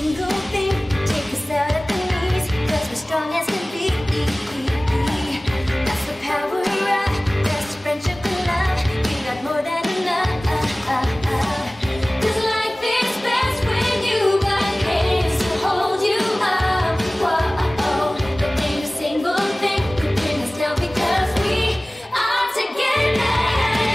single